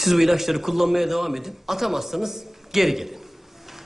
Siz bu ilaçları kullanmaya devam edin. Atamazsanız geri gelin.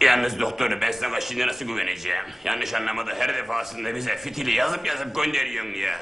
Yalnız doktoru ben sana şimdi nasıl güveneceğim? Yanlış anlamadı her defasında bize fitili yazıp yazıp gönderiyorsun ya.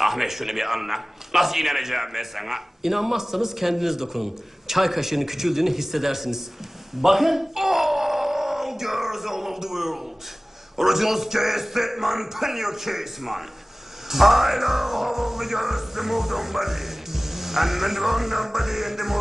Ahmet şunu bir anla. Nasıl inanacağım ben sana? İnanmazsanız kendiniz dokunun. Çay kaşığının küçüldüğünü hissedersiniz. Bakın. Oh, girls all over the world. Original case statement, pen your case, man. I how all the girls move their body. And when move their body and body.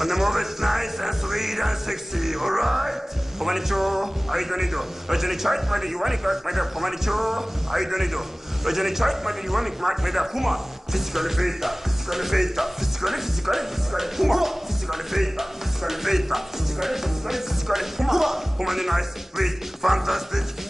And the more it's nice and sweet and sexy, alright? 보관했죠? 아이돌이도 여전히 차트마다 유한이가 마다 보관했죠? 아이돌이도 여전히 차트마다 유한이가 마다 후마 피지컬이 페이다 피지컬이 페이다 피지컬이 피지컬이 피지컬이 후마 피지컬이 페이다 피지컬이 페이다 피지컬이 피지컬이 피지컬이 후마 후마는 나이스 윗 판타스틱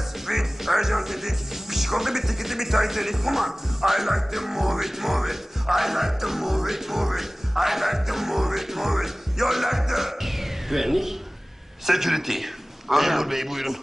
sweet, Arjantinik. Bir şey oldu bir tiketi bir Titanic. Puma. I like to move it, move it. I like to move it, move it. I like to move it, move it. You like the... Güvenlik. Security. Memur bey buyurun.